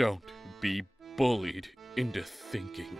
Don't be bullied into thinking.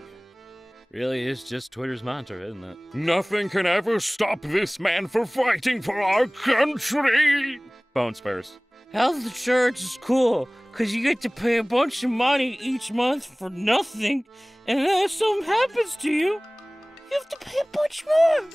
Really is just Twitter's mantra, isn't it? Nothing can ever stop this man from fighting for our country! Bone spurs. Health insurance is cool, because you get to pay a bunch of money each month for nothing, and then if something happens to you, you have to pay a bunch more.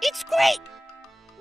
It's great!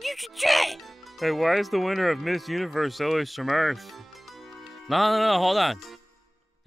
You should try it! Hey, why is the winner of Miss Universe always from Earth? No, no, no, hold on.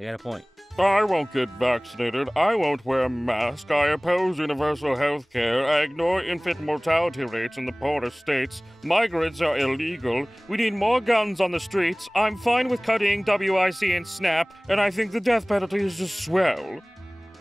You got a point. I won't get vaccinated. I won't wear a mask. I oppose universal health care. I ignore infant mortality rates in the poorer states. Migrants are illegal. We need more guns on the streets. I'm fine with cutting WIC and SNAP, and I think the death penalty is just swell.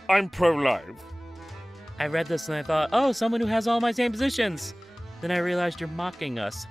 I'm pro life. I read this and I thought, oh, someone who has all my same positions. Then I realized you're mocking us.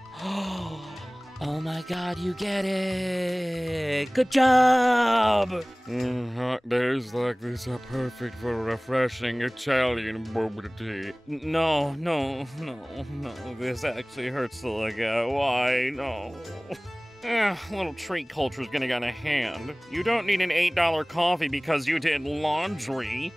Oh my god, you get it! Good job! Mm, hot days like this are perfect for refreshing Italian bubble tea. No, no, no, no. This actually hurts to look at. Why? No. Eh, little treat culture's getting out a hand. You don't need an $8 coffee because you did laundry.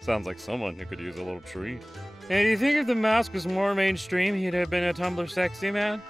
Sounds like someone who could use a little treat. Hey, do you think if the mask was more mainstream, he'd have been a Tumblr sexy man?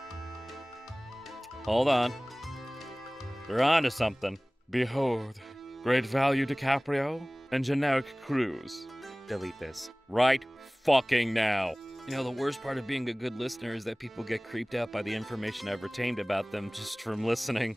Hold on. We're on to something. Behold, great value DiCaprio and generic Cruz. Delete this. Right fucking now. You know, the worst part of being a good listener is that people get creeped out by the information I've retained about them just from listening.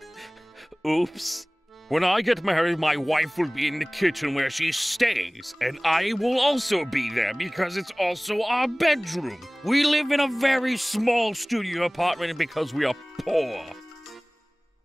Oops. When I get married, my wife will be in the kitchen where she stays, and I will also be there because it's also our bedroom. We live in a very small studio apartment because we are poor.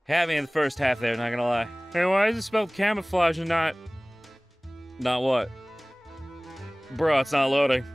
Had me in the first half there, not gonna lie. Hey, why is it spelled camouflage and not. Not what? Bro, it's not loading.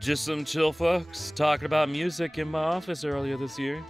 Just some chill folks talking about music in my office earlier this year.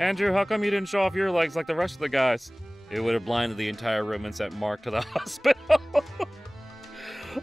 Andrew, how come you didn't show off your legs like the rest of the guys? It would have blinded the entire room and sent Mark to the hospital.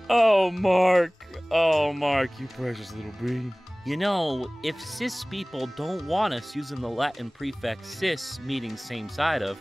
oh, Mark. Oh, Mark, you precious little bean. You know, if cis people don't want us using the Latin prefix cis, meaning same side of,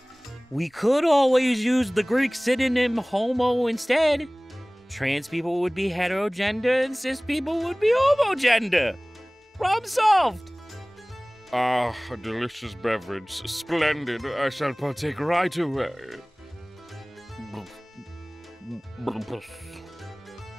we could always use the Greek synonym homo instead. Trans people would be heterogender and cis people would be homogender. Problem solved. Ah, a delicious beverage. Splendid. I shall partake right away.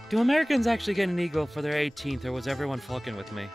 Do Americans actually get an eagle for their 18th, or was everyone fucking with me?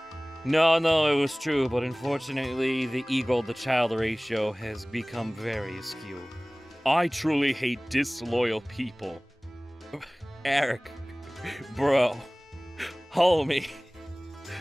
No, no, it was true, but unfortunately, the eagle to child ratio has become very askew. I truly hate disloyal people. Eric, bro, homie,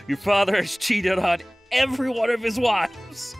your father has cheated on every one of his wives,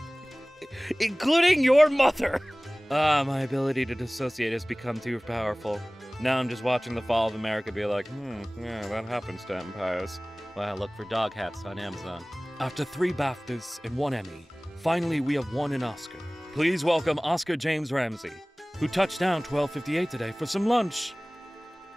including your mother. Ah, my ability to dissociate has become too powerful. Now I'm just watching the fall of America be like, hmm, yeah, that happens to empires. Wow, look for dog hats on Amazon. After three BAFTAs and one Emmy, finally we have won an Oscar. Please welcome Oscar James Ramsay, who touched down 1258 today for some lunch.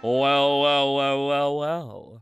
Well, well, well, well, well.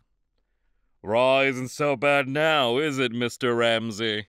Raw isn't so bad now, is it, Mr. Ramsay?